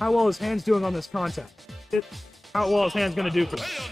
how well his hand's doing on this contact. It, how well his hand's going to do for this.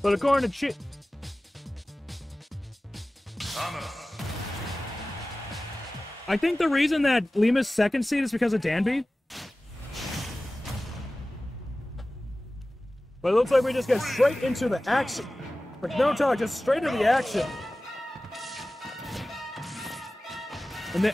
But according to Chi... I think the reason that Lima's second seed is because of Danby. But it looks like we just get straight into the action. Like no talk, just straight into the action. And they,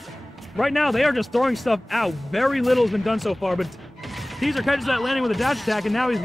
right now, they are just throwing stuff out. Very little has been done so far, but Teaser catches that landing with a dash attack, and now he's...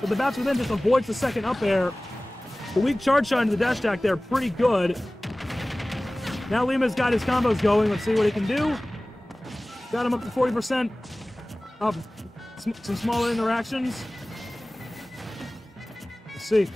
But the bats within just avoids the second up air. The weak charge shot into the dash attack there, pretty good. Now Lima's got his combos going. Let's see what he can do. Got him up to 40%. Up some, some smaller interactions. Let's see.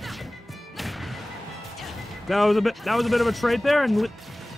That was a bit. That was a bit of a trade there, and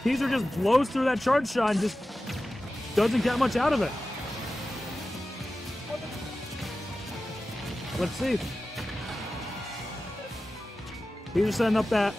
Teaser just blows through that charge shot and just doesn't get much out of it. Let's see. Teaser setting up that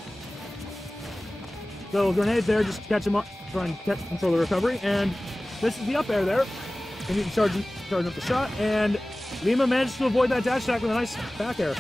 little grenade there, just to catch him up, try and catch, control the recovery, and this is the up air there. And he can charge, charge up the shot, and Lima managed to avoid that dash attack with a nice back air.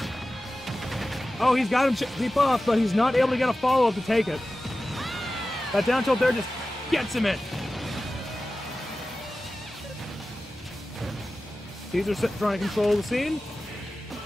Oh, he's got him deep off, but he's not able to get a follow-up to take it. That down tilt there just gets him in. Teaser trying to control the scene.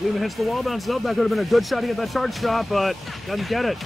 Lima hits the wall, bounces up. That could have been a good shot to get that charge shot, but doesn't get it.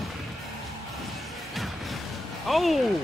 Oh!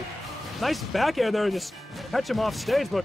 Nice back air there just catch him off stage, but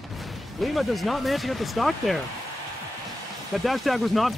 Lima does not manage to get the stock there. That dash tag was not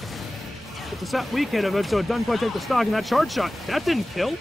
it's a set weak hit of it, so it doesn't quite take the stock. And that charge shot, that didn't kill.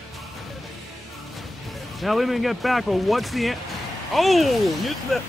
Now can get back, but what's the... Oh! Here's the,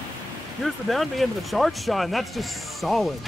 here's the down into the charge shot, and that's just solid.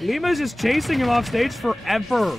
Lima's just chasing him off stage forever.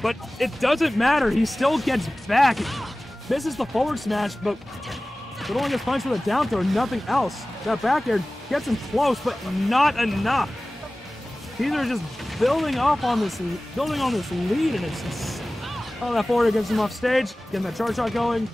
But it doesn't matter. He still gets back. Misses the forward smash, but it only gets punched with a down throw, nothing else. That back air gets him close, but not enough. These are just building up on this, building on this lead, and it's just, oh, that forward gets him off stage, getting that charge shot going.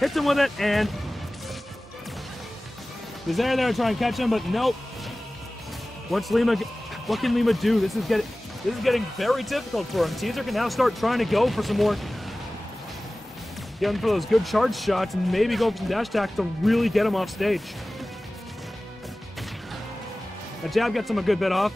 Hits him with it, and he's there there to try and catch him, but nope. What's Lima? What can Lima do? This is getting this is getting very difficult for him. Teaser can now start trying to go for some more get for those good charge shots and maybe go for some dash attack to really get him off stage. A jab gets him a good bit off.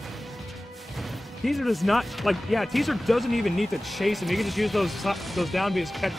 Teaser does not, like, yeah, Teaser doesn't even need to chase him. He can just use those those down Bs catch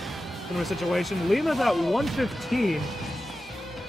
in a situation. Lima's at 115.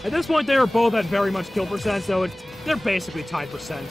At this point, they are both at very much kill percent, so they're basically tied percent.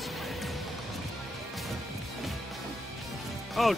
Oh,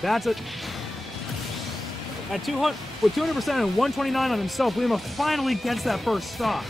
That's it. At 200, with 200% and 129 on himself, Lima finally gets that first stop.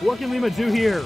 What can Lima do here?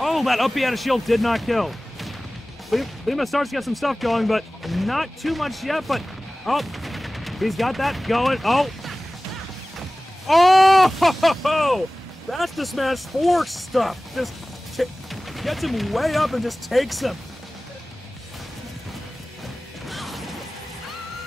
Oh, that up out of shield did not kill. Lima starts to get some stuff going, but not too much yet, but oh, he's got that going. Oh. Oh! That's the Smash 4 stuff. Just gets him way up and just takes him.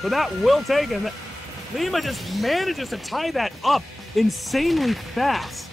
But that will take him. Lima just manages to tie that up insanely fast.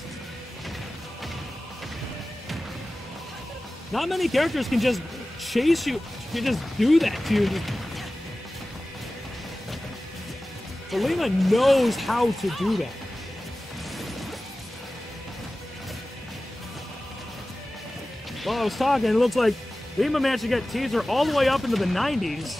Not many characters can just chase you, can just do that to you. Lima knows how to do that. Well, I was talking, it looks like Lima managed to get Teaser all the way up into the 90s.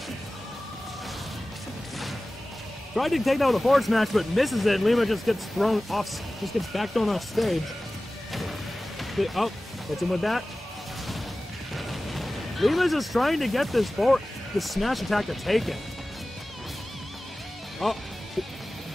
Tried to take down a forward smash, but misses it. Lima just gets thrown off, just gets back thrown off stage. Oh, hits him with that. Lima's just trying to get this forward, this smash attack to take it. Oh,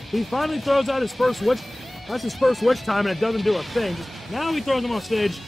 he finally throws out his first witch. That's his first witch time, and it doesn't do a thing. Just, now he throws him off stage.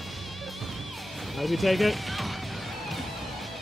Maybe take it.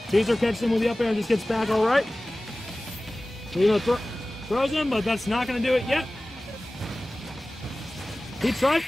Teaser catches him with the up air and just gets back all right. Lima thro throws him, but that's not going to do it yet. He tried.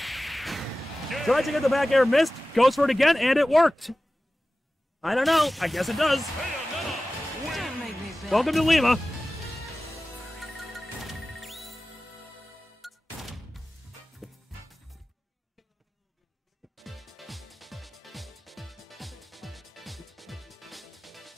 Tried to get the back air, missed, goes for it again, and it worked. I don't know. I guess it does. Welcome to Lima.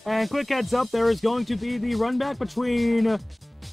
And quick heads up, there is going to be the run back between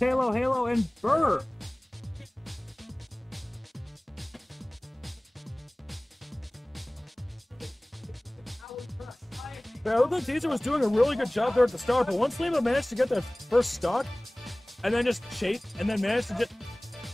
Halo, Halo, and Burr. Yeah, I looked like Teaser was doing a really good job there at the start, but once Lima managed to get their first stock, and then just chase, and then managed to just,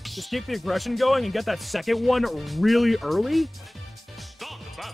just keep the aggression going and get that second one really early,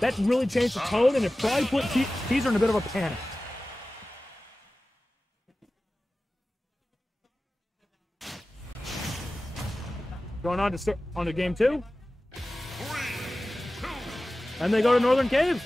that really changed the tone, and it probably put Te- Teaser in a bit of a panic. Going on to start on to game two, and they go to Northern Cave.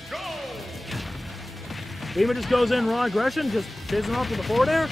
Lima just goes in raw aggression, just chasing off with the forward air.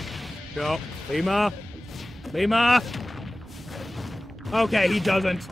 No, Lima, Lima. Okay, he doesn't.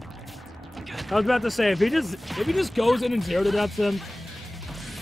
I was about to say if he just if he just goes in and zero to deaths him,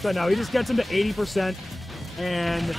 but no, he just gets him to 80% and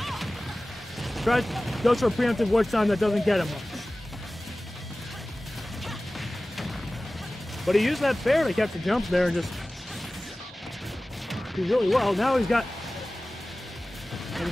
tries goes for a preemptive witch time that doesn't get him But he used that fair to catch the jump there and just do really well. Now he's got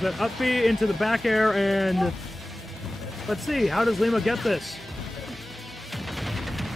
that up B into the back air, and let's see, how does Lima get this?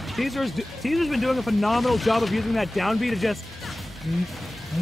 Teaser's, Teaser's been doing a phenomenal job of using that down B to just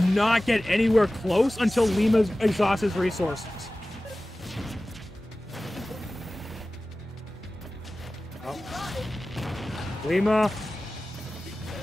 not get anywhere close until Lima exhausts his resources. Oh. Lima.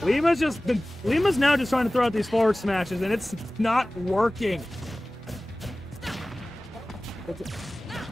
Lima's just been, Lima's now just trying to throw out these forward smashes, and it's not working.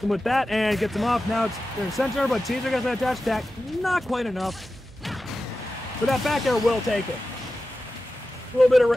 With that, and gets him off. Now it's in center, but Teaser gets that dash attack. Not quite enough. But that back air will take it. A little bit of, ra-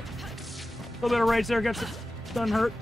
little bit of rage there gets done hurt.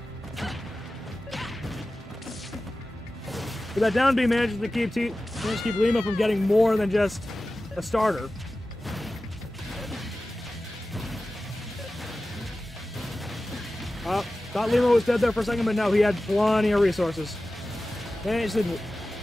But that down B manages to keep T- manages to keep Lima from getting more than just a starter. Thought Lima was dead there for a second, but no, he had plenty of resources. Managed to,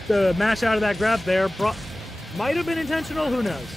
to mash out of that grab there. Pro- might have been intentional, who knows?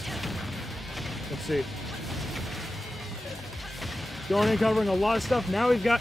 Let's see. Going in, covering a lot of stuff. Now he's got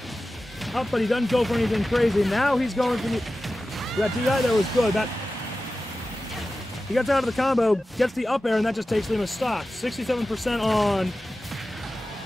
up, but he doesn't go for anything crazy. Now he's going for the. That DI there was good. That he gets out of the combo, gets the up air, and that just takes Lima's stock. 67% on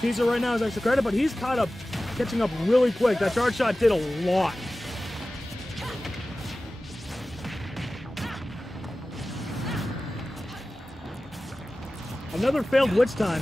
Teaser right now is extra credit, but he's caught up, catching up really quick. That charge shot did a lot. Another failed witch time.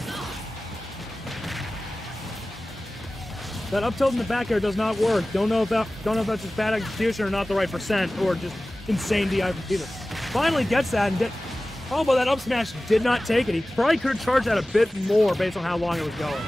That up tilt in the back air does not work. Don't know if that don't know if that's just bad execution or not the right percent or just insane DI from Teaser. Finally gets that and did Oh, but that up smash did not take it. He probably could have charged that a bit more based on how long it was going.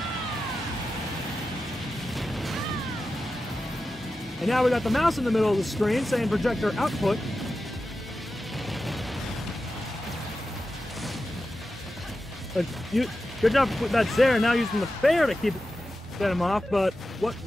And now we got the mouse in the middle of the screen saying projector output. But you, good job with that there. Now using the fair to keep get him off. But what?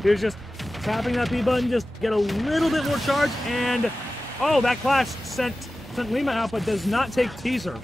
He was just tapping that B button, just get a little bit more charge, and oh, that clash sent sent Lima out, but does not take teaser.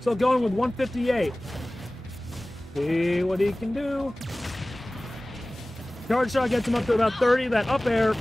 So going with 158. See what he can do. Charge shot gets him up to about 30. That up air,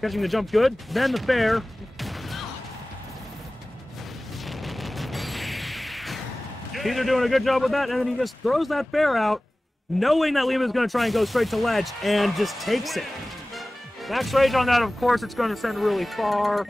catching the jump good. Then the fair. Teaser doing a good job with that, and then he just throws that fair out, knowing that Lima's going to try and go straight to ledge, and just takes it. Max rage on that, of course, it's going to send really far.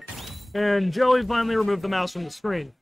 And Joey finally removed the mouse from the screen.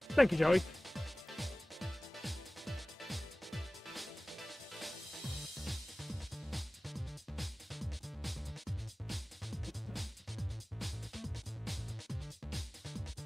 Thank you, Joey.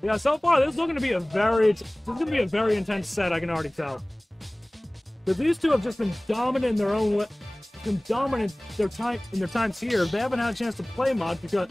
Yeah, so far this is looking to be a very this is going to be a very intense set. I can already tell. But these two have just been dominant in their own been dominant their time in their times here. They haven't had a chance to play mod because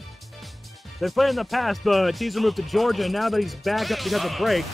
they played in the past, but Teaser moved to Georgia, and now that he's back up because of break,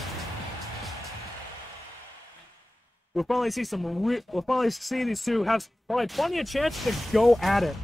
we'll finally see some. We'll finally see these two have probably plenty of chance to go at it.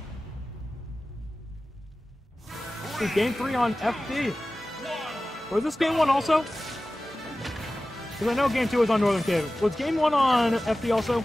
Game three on FD. Was this game one also? Because I know game two was on Northern Cave. Was game one on FD also?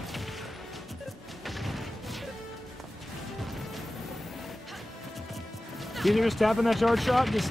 Either just tapping that charge shot, just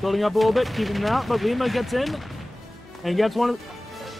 building up a little bit, keeping him out, but Lima gets in and gets one of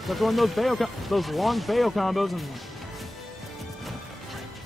gets one of those Bayo those long Bayo combos and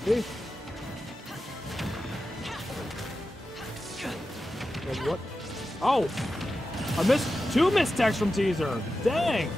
see. And what? Oh, I missed two mistechs from teaser. Dang.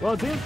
Well, team,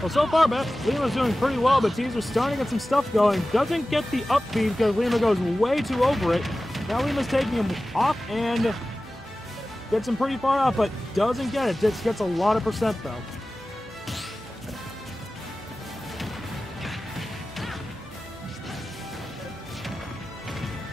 well, so far, Beth, Lima's doing pretty well, but Teaser's starting to get some stuff going. Doesn't get the up beat because Lima goes way too over it. Now Lima's taking him off and gets him pretty far off, but doesn't get it. Just gets a lot of percent, though.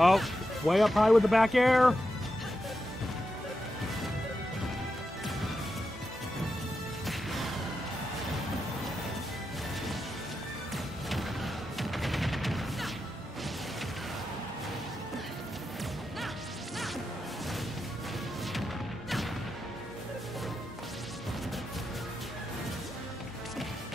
Oh, way up high with the back air.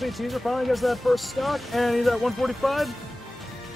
See, Teaser finally gets that first stock, and he's at 145.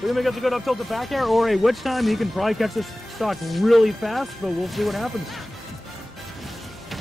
Lima gets a good up tilt to back air, or a witch time. He can probably catch this stock really fast, but we'll see what happens.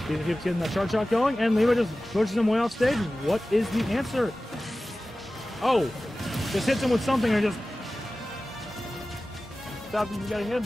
Teaser keeps getting that charge shot going, and Lima just pushes him way off stage. What is the answer? Oh, just hits him with something and just stops him from getting in.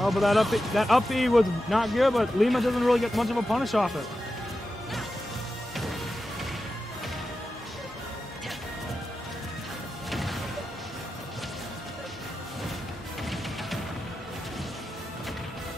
Oh, but that up that up was not good, but Lima doesn't really get much of a punish off it.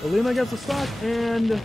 But Lima gets the stock and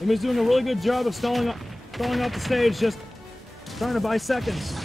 Lima's doing a really good job of stalling stalling off the stage, just trying to buy seconds.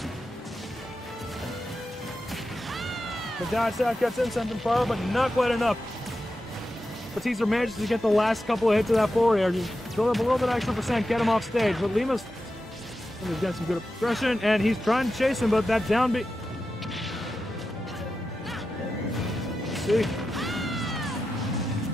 The dodge attack gets in, him far, but not quite enough. Batista manages to get the last couple of hits of that forward air, just build up a little bit extra percent, get him off stage. But Lima's he's got some good aggression, and he's trying to chase him, but that down beat. See.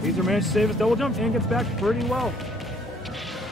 Teaser managed to save his double jump and gets back pretty well.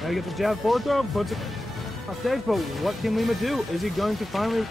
Now he gets a jab forward throw, puts it off stage, but what can Lima do? Is he going to finally...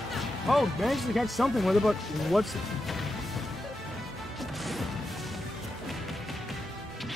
Oh, manages to catch something with it, but what's...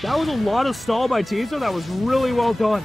That was a lot of stall by Teaser. That was really well done.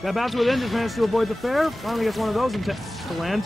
That bounce within just managed to avoid the fair. Finally gets one of those to land.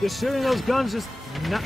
Just shooting those guns, just not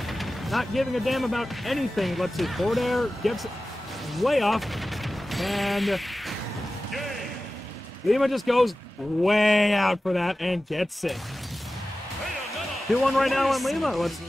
not giving a damn about anything. Let's see, forward air gets way off, and Lima just goes way out for that and gets it. 2-1 right now on Lima. Let's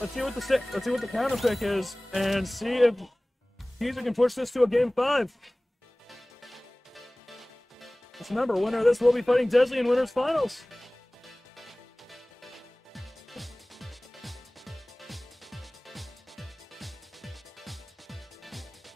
let's see what the let's see what the counter pick is and see if Teaser can push this to a game five. Just remember, winner of this will be fighting Desley in winners finals.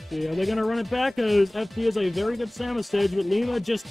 See, are they going to run it back? Because FP is a very good Samus stage, but Lima just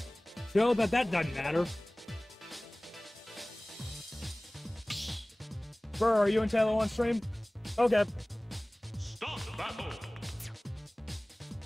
showed that that doesn't matter. Burr, are you and Taylor on stream? Okay. Stop battle.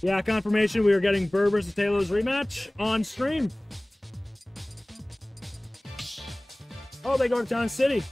Yeah, confirmation we are getting Burr versus Taylor's rematch on stream. Oh, they go to Town City.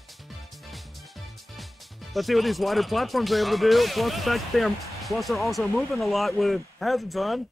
Let's see what these wider platforms are able to do. Plus the fact that they are plus they're also moving a lot with hazards on.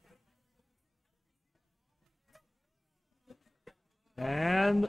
And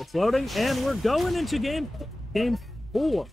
it's loading, and we're going into game game four.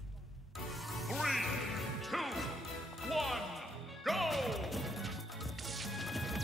Three, two, one, go!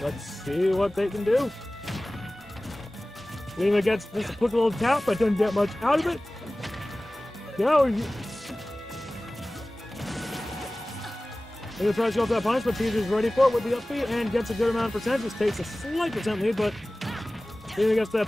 Let's see what they can do. Lima gets this quick little tap, but doesn't get much out of it. Now he... Lima tries to go for that punch, but Teaser's ready for it with the upbeat and gets a good amount of percent. Just takes a slight percent lead, but Lima gets that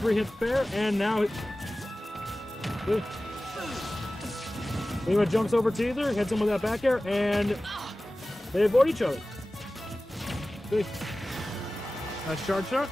three hits fair, and now... He it... Lima jumps over Teaser, hits him with that back air, and they avoid each other. Nice charge shot.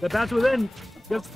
The bats within gets,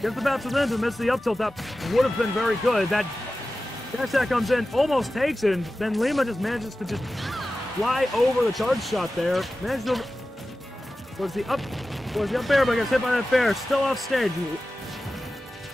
gets the bats within to miss the up tilt. That would have been very good. That dash attack comes in, almost takes it, and then Lima just manages to just fly over the charge shot there. Managed to was the up was the up air, but gets hit by that fair. Still off stage.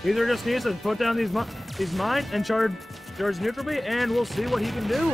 Either just needs to put down these these mine and charge charge neutral and we'll see what he can do.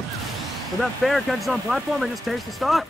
But that fair catches on platform and just takes the stock.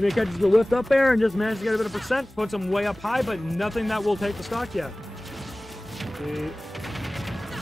Maybe catches the lift up there and just manages to get a bit of percent, puts him way up high, but nothing that will take the stock yet.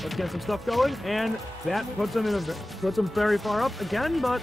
Let's get some stuff going, and that puts him in a puts him very far up again, but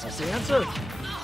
that's the answer.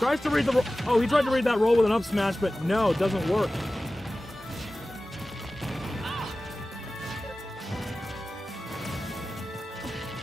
Tries to read the oh he tried to read that roll with an up smash, but no, it doesn't work.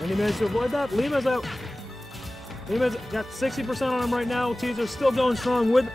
And he managed to avoid that. Lima's out. Lima's got 60% on him right now. Teaser's still going strong with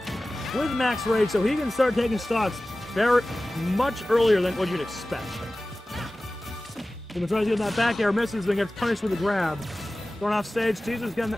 with max rage, so he can start taking stocks very much earlier than what you'd expect. Lima tries to get that back air, misses, then gets punished with a grab. Thrown off stage, Teaser's getting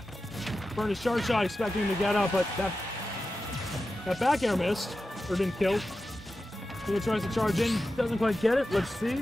burned a sharp shot, expecting him to get up, but that that back air missed, or didn't kill. Lima tries to charge in, doesn't quite get it. Let's see.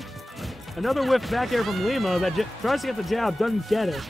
Another whiff back air from Lima that tries to get the jab, doesn't get it.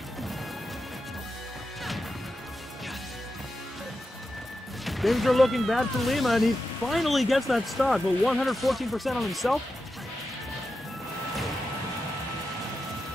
Things are looking bad for Lima, and he finally gets that stock, but 114% on himself.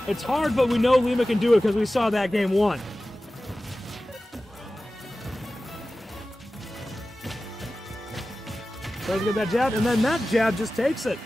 It's hard, but we know Lima can do it because we saw that game one. Tries to get that jab, and then that jab just takes it.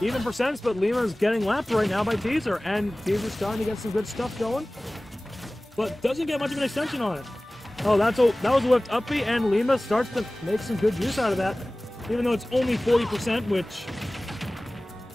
Even percents, but Lima's getting lapped right now by Teaser, and Teaser's starting to get some good stuff going, but doesn't get much of an extension on it. Oh, that's a, that was a whipped up and Lima starts to make some good use out of that, even though it's only 40%, which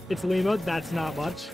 it's Lima, that's not much.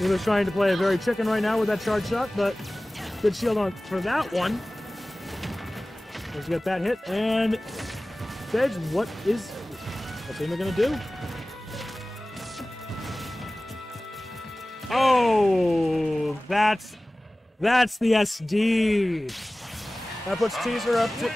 Lima's trying to play a very chicken right now with that charge shot, but good shield on for that one. Let's get that hit, and Sage, what is what's Lima gonna do? Oh, that's that's the SD. That puts Teaser up to,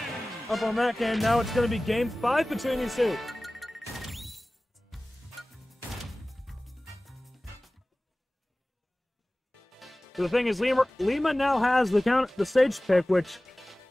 up on that game. Now it's gonna be game five between these two. The thing is, Lima, Lima now has the count, the stage pick, which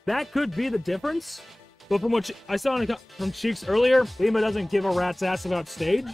that could be the difference. But from what I saw in, from Cheeks earlier, Lima doesn't give a rat's ass about stage.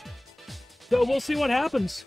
So we'll see what happens.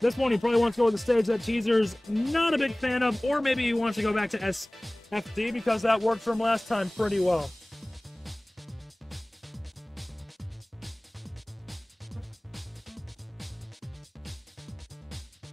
This one, he probably wants to go with the stage that Teaser's not a big fan of, or maybe he wants to go back to SFD because that worked for him last time pretty well.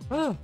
Ah.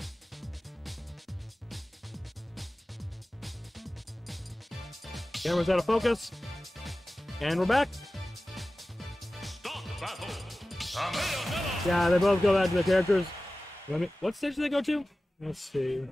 Camera's out of focus. And we're back. Yeah, they both go back to the characters. Let me. What stage do they go to? Let's see.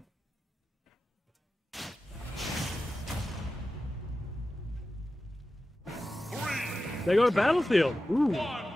They go to Battlefield. Ooh. One,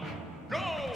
go.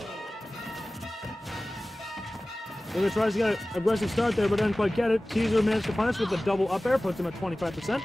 Lima tries to get an aggressive start there, but doesn't quite get it. Teaser managed to punish with the double up air, puts him at 25%.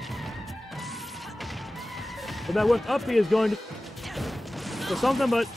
But that whip up B is going to for something, but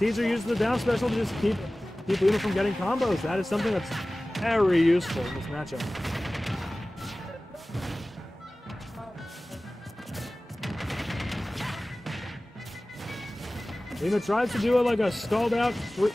Teaser uses the down special to just keep keep Lima from getting combos. That is something that's very useful in this matchup. Lima tries to do it like a stalled out three,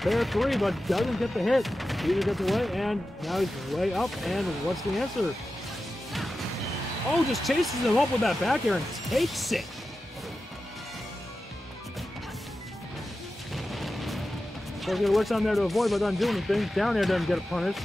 fair three, but doesn't get the hit. Teaser gets away, and now he's way up, and what's the answer? Oh, just chases him up with that back air and takes it. So he's gonna witch on there to avoid, but doesn't do anything. Down air doesn't get punished.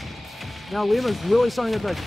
Now Lima's really starting to get,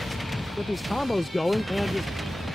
get these combos going, and just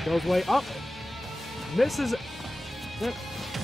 goes way up. Misses.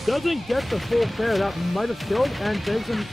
Doesn't get the full fair. That might have killed, and Jason.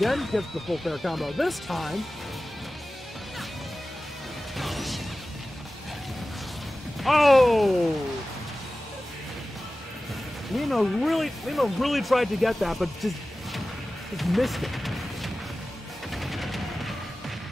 Then gets the full fair combo. This time, Oh! Lima really, Lima really tried to get that, but just, just missed it.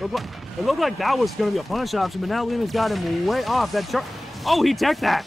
Looked like, it looked like that was going to be a punish option, but now Lima's got him way off that chart. Oh, he teched that!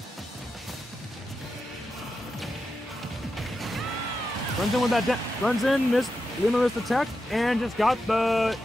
Runs in with that, runs in, missed, Lima missed the tech, and just got the,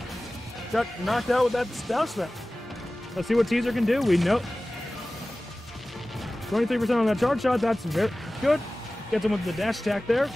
got knocked out with that down smash. Let's see what Teaser can do. We know, 23% on that charge shot. That's very good. Gets him with the dash attack there.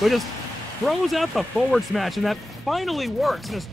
But just throws out the forward smash, and that finally works. Just,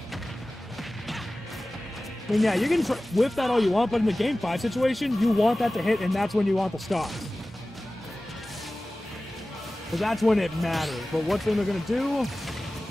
I mean, yeah, you can whip that all you want, but in the game five situation, you want that to hit, and that's when you want the stop. Because that's when it matters. But what's Lima going to do?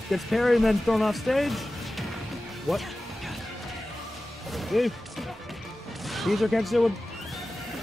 Gets parried and then thrown off stage. What? Okay. Teaser catches it with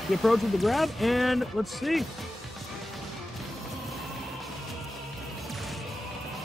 the approach with the grab, and let's see.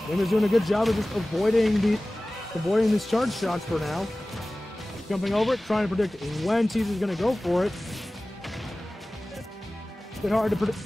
Lima's doing a good job of just avoiding the avoiding these charge shots for now. Jumping over it, trying to predict when Teaser's going to go for it. Bit hard to predict.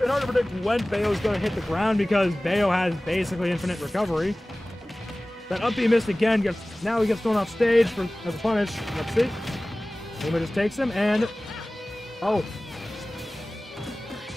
Bit hard to predict when Bayo's going to hit the ground because Bayo has basically infinite recovery. That up B missed again. Gets now he gets thrown off stage for as a punish. Let's see. Lima just takes him and Oh.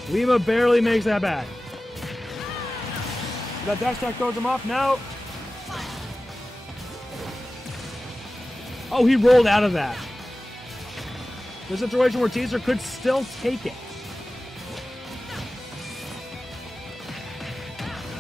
Lima barely makes that back. That dash attack throws him off now. Oh, he rolled out of that. The situation where Teaser could still take it.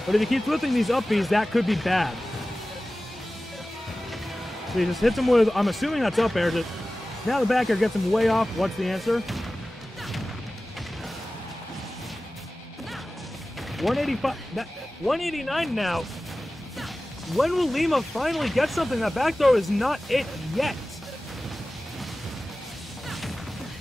But if he keeps lifting these upbeats, that could be bad. So he just hits him with, I'm assuming that's up air. Just, now the back air gets him way off. What's the answer? 185, that, 189 now. When will Lima finally get something? That back throw is not it yet.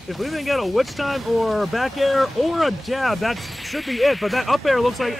If Lima can get a witch time or back air or a jab, that should be it. But that up air looks like,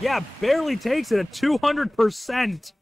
yeah, barely takes it at 200%.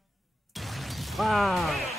Wow.